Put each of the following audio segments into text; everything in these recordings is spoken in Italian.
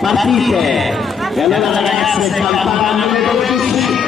Partite! E allora ragazze, campana numero 12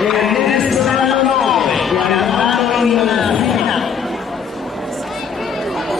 e ne resteranno 9 che andranno in fina.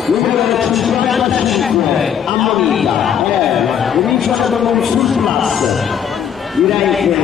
Numero 55, ammonita, eh, cominciano con un surplus. Direi che,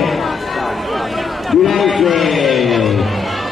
direi che,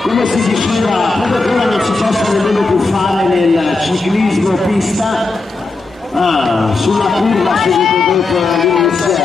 come si diceva, che ora non si possa nemmeno più fare nel ciclismo pista, Ah, sulla curva subito dopo l'inizio,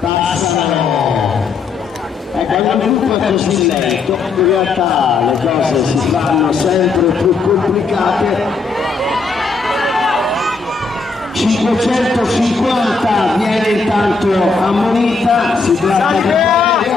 passano. Ecco, il gruppo è così lento, in realtà le cose si fanno sempre più complicate. 550 viene intanto ammonita, si tratta di...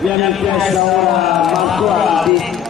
Viene in testa ora Marco Aldi.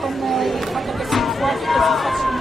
come il fatto che siamo fuori così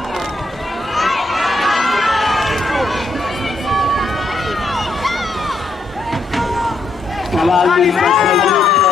cavalli in testa al gruppo.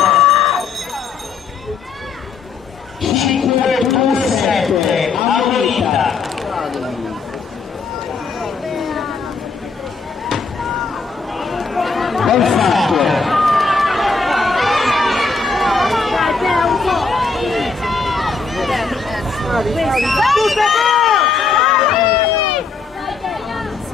5 più 7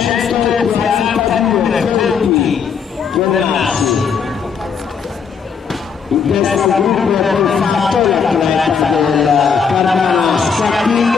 242 punti Giovinazzi in testa gruppo è fatto la l'atleta del Carmano Scappin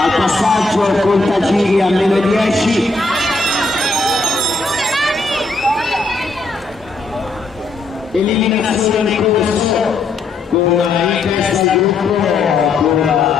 al passaggio contagiri a meno 10 eliminazione in corso con il testa al gruppo con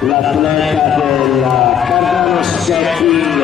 l'atleta del Cardano Scatting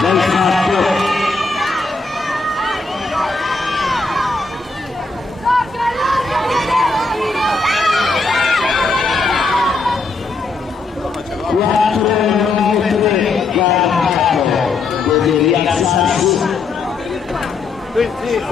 del fatto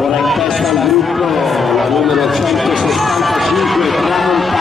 ora in testa al gruppo la numero 165 Tramontani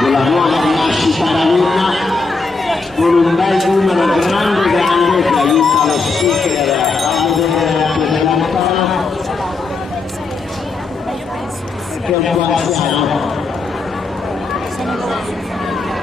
della nuova rinascita Ravenna con un bel numero grande grande che aiuta lo speaker a vedere anche da lontano che è un po' anziano.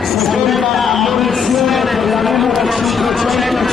Seconda ammonizione per la numero 550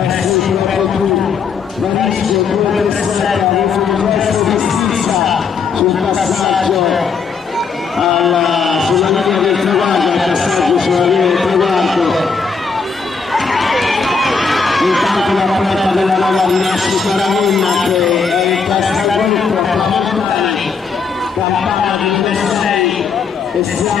e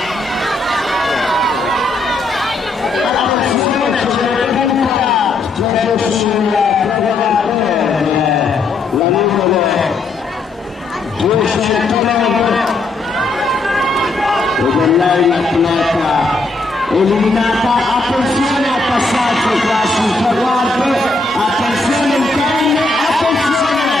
lei l'atleta eliminata attenzione al passaggio qua sul traguardo attenzione interne attenzione!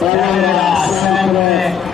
Allora sempre.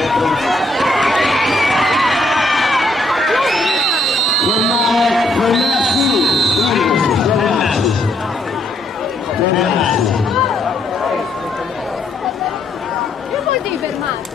Fermare, voi devi fermarvi.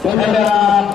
Prenderà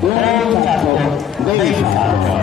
un capo, devi farlo.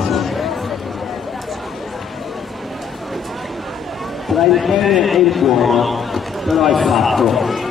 Tra il bene e il buono, però è fatto.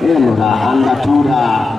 E allora, andatura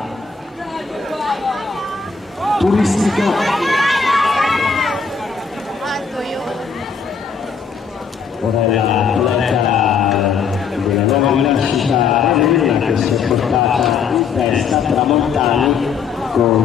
ora è l'atleta della nuova rinascita Elena che si è portata in testa Tramontani con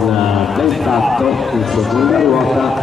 ben fatto in seconda ruota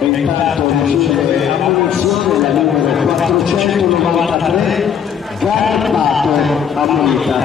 e intanto riceve ammunizione la numero 493 Garbato ammonita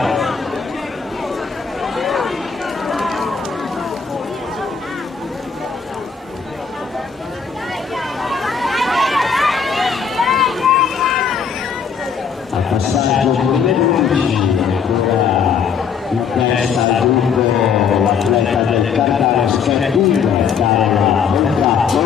al passaggio numero 11 ancora in testa al gruppo l'atleta del Cartaro Scarpino Carola Belcato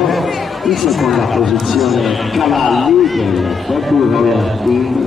in seconda posizione Cavalli del Peppi Royal Team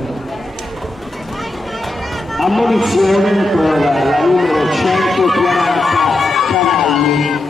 ammonizione per la numero 140 Cavalli.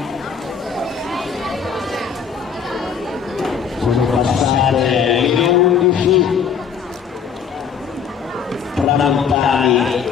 Sono passate le 11 Tramontani,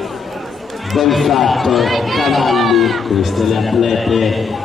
ben fatto, Cavalli, queste le atlete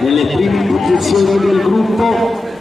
nelle prime posizioni del gruppo,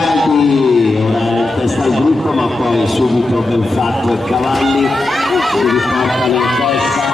Aldi ora è in testa al gruppo ma poi subito ben fatto il Cavalli si riportano in testa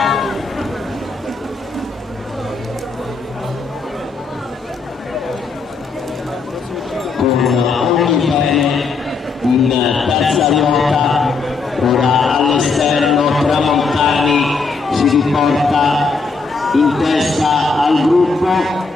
con ogni bene in terza ruota ora all'esterno Tramontani si riporta in testa al gruppo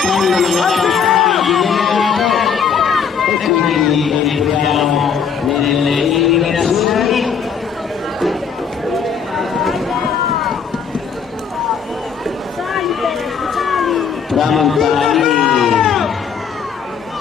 prendono la campagna di merito e quindi entriamo nelle eliminazioni Tramontani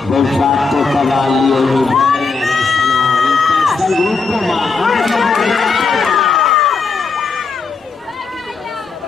ben fatto Cavalli ogni bene restano in testa al gruppo ma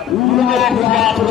1 4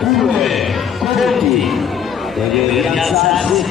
2 Conti deve rialzarsi.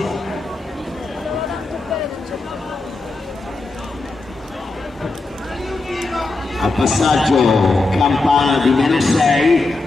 Al passaggio campana di meno 6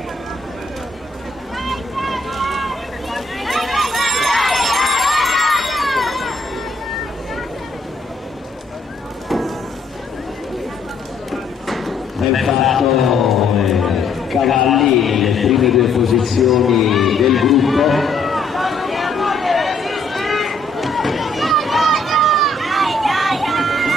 ben fatto eh, Cavalli le prime due posizioni del gruppo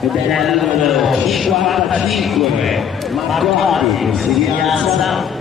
ed è il numero 55 Marco Adi che si rialza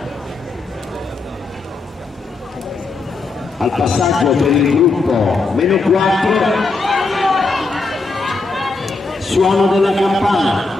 al passaggio per il gruppo meno 4 suono della campana.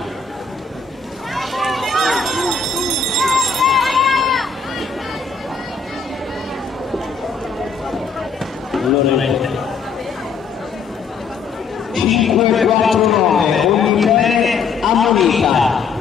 Allora 5 4 9 ogni bene ammonita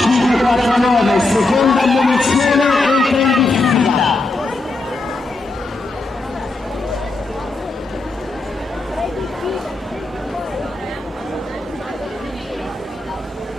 Cinque, quattro, nove, seconda ammonizione entra in difficoltà.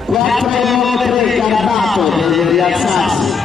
Quattro nove Garbato deve rialzarsi.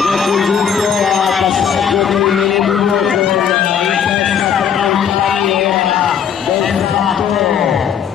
Ecco il gruppo a passaggio del Menebuno con in testa Tramontani ora ben fatto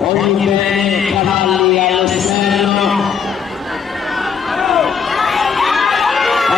ogni bene cavalli all'esterno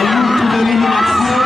all'ultima eliminazione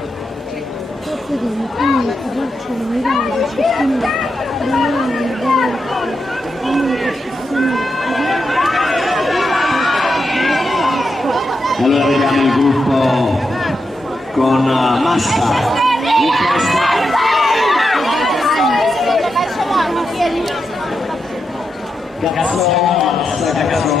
bisa Gasol, Gasol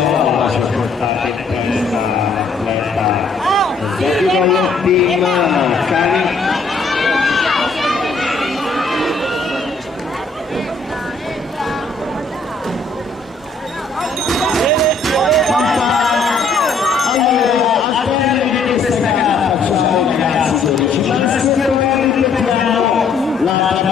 ha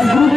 Gracias.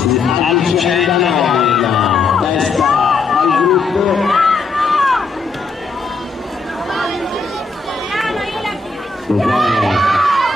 Alcena in testa al gruppo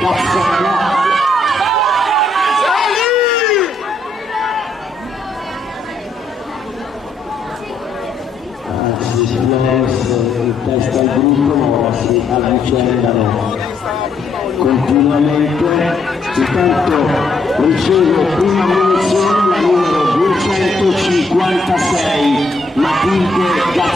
Gazzano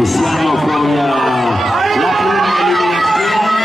e siamo con eh, la prima eliminazione.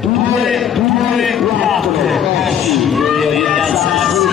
Due, due, quattro, Rossi deve rialzarsi.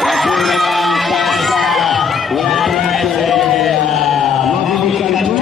Ancora in testa l'atleta della Novi di Cantù.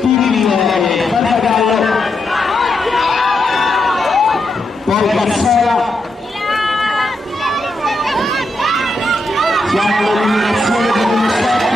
Tirilio Farfagallo, poi Cazzola, siamo all'eliminazione di un step.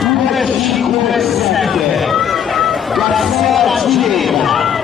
257 Garzola Ginevra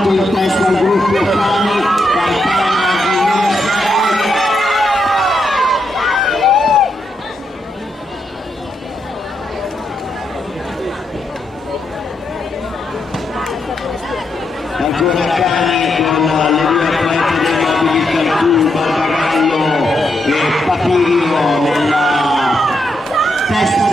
intanto in testa al gruppo